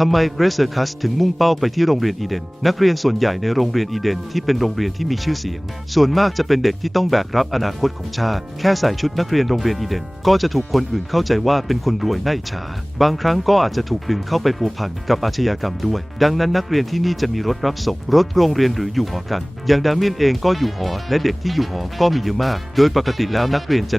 ทำไมเกรเซอร์คัสถึงมุ่งเป้าไปที่โรงเรียนอีเดน นักเรียนส่วนใหญ่ในโรงเรียนอีเดนที่เป็นโรงเรียนที่มีชื่อเสียง ส่วนมากจะเป็นเด็กที่ต้องแบกรับอนาคตของชาติ แค่ใส่ชุดนักเรียนโรงเรียนอีเดน ก็จะถูกคนอื่นเข้าใจว่าเป็นคนรวยน่าอิจฉา บางครั้งก็อาจจะถูกดึงเข้าไปพัวพันกับอาชญากรรมด้วย ดังนั้นนักเรียนที่นี่จะมีรถรับส่ง รถโรงเรียนหรืออยู่หอกัน อย่างดามียนเองก็อยู่หอ และเด็กที่อยู่หอก็มีเยอะมาก โดยปกติแล้วนักเรียนจะ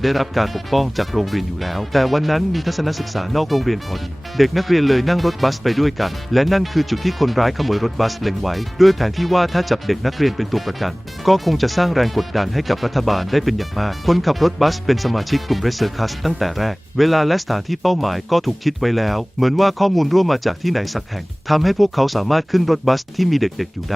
ได้รับการปกป้องจากโรงเรียนอยู่แล้ว แต่วันนั้นมีทัศนศึกษานอกโรงเรียนพอดี เด็กนักเรียนเลยนั่งรถบัสไปด้วยกัน และนั่นคือจุดที่คนร้ายขโมยรถบัสเล็งไว้ ด้วยแผนที่ว่าถ้าจับเด็กนักเรียนเป็นตัวประกัน ก็คงจะสร้างแรงกดดันให้กับรัฐบาลได้เป็นอย่างมาก คนขับรถบัสเป็นสมาชิกกลุ่มเรสเซอร์คัสตั้งแต่แรก เวลาและสถานที่เป้าหมายก็ถูกคิดไว้แล้ว เหมือนว่าข้อมูลร่วมมาจากที่ไหนสักแห่งทำให้พวกเขาสามารถขึ้นรถบัสที่มีเด็กๆอยู่ไ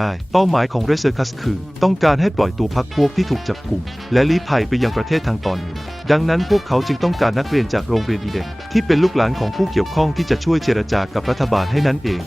ด้ เป้าหมายของเรสเซอร์คัสคือ ต้องการให้ปล่อยตัวพักพวกที่ถูกจับกลุ่ม และลี้ภัยไปยังประเทศทางตอนเหนือดังนั้นพวกเขาจึงต้องการนักเรียนจากโรงเรียนอีเดนที่เป็นลูกหลานของผู้เกี่ยวข้องที่จะช่วยเจรจากับรัฐบาลให้นั่นเอง